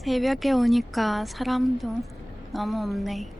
새벽에 오니까 사람도 너무 없네.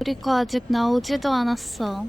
우리 거 아직 나오지도 않았어.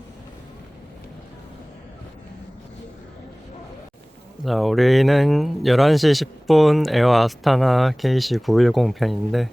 자, 우리는 11시 10분 에어 아스타나 KC 910 편인데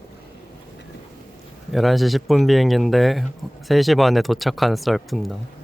11시 10분 비행기인데 3시 반에 도착한 썰푼다.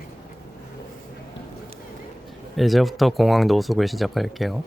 이제부터 공항 노숙을 시작할게요.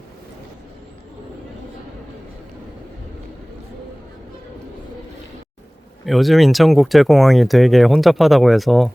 요즘 인천국제공항이 되게 혼잡하다고 해서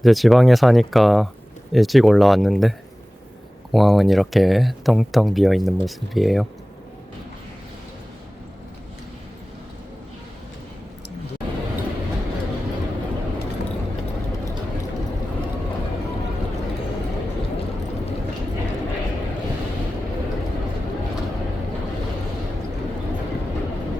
이제 지방에 사니까 일찍 올라왔는데 공항은 이렇게 텅텅 비어 있는 모습이에요.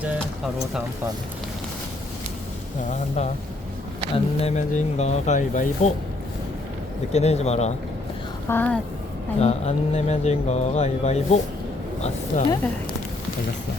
이제 바로 다음 판. 자, 한다. 안 내면 진 거 가위바위보. 늦게 내지 마라. 아, 아니. 자, 안 내면 진 거 가위바위보. 아싸. 네. 걸렸어.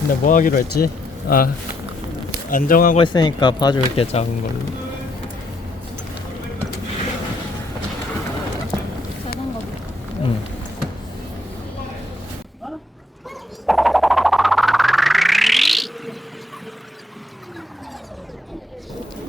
근데 뭐 하기로 했지? 아, 안정하고 있으니까 봐줄게, 작은 걸로. 저런 거. 응.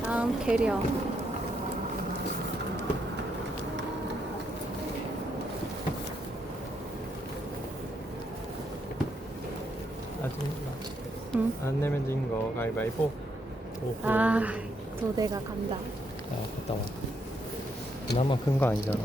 다음 캐리어. 아직 응. 안 내면 진 거 가위바위보. 오호. 아, 두 대가 간다. 아, 갔다 와. 그나마 큰 거 아니잖아.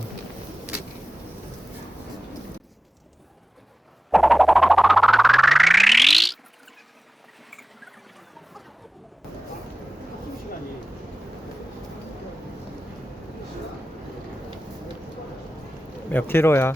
몇 킬로야?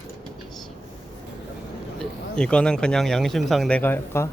이거는 그냥 양심상 내가 할까?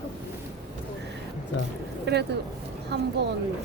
자, 그래도 한번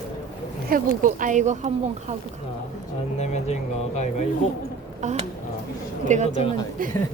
해보고, 아, 이거 한번 하고 가. 아, 안 내면 진거 가위바위보. 아, 아, 내가 할게.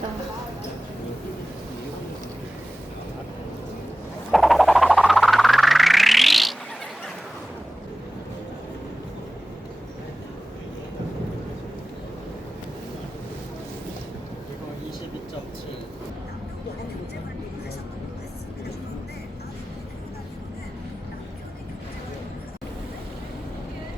나.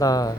와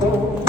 상어다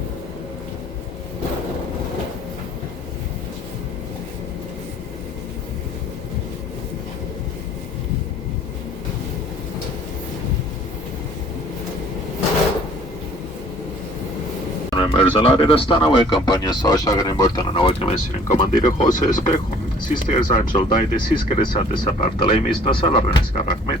Merceler stanąłem, kompania Sosha Grimborton na ołek mesirin komandiru Jose Espejo, sister Zarm Soldaite, sister Sate Sapartalemista Salarenska Rahmet.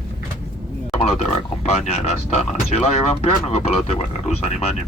Paloteva kompania Rastana, Chela Evan Piano, Paloteva Rusa Nimania.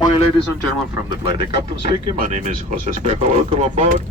Morning, ladies and gentlemen, from the flight, the captain speaking. My name is Jose Espejo. Welcome aboard.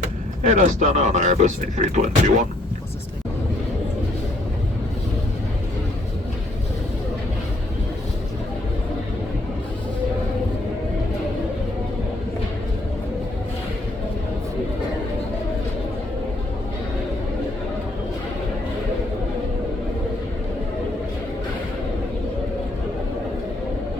Erastana on Airbus A321.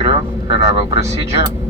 Nitro, Procedure.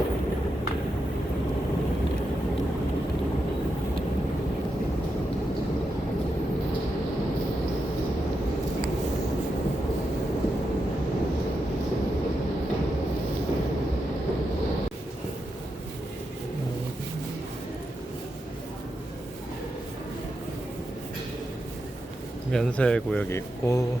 면세 구역이 있고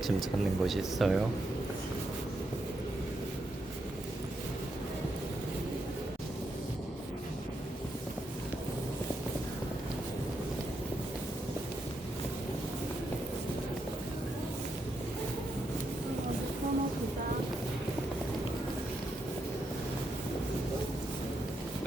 짐 찾는 곳이 있어요.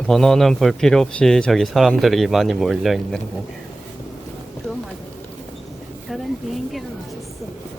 번호는 볼 필요 없이 저기 사람들이 많이 몰려 있는 거. 비행기는 없었어. 음.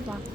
가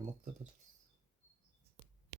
아, 잘못 뜯어졌어.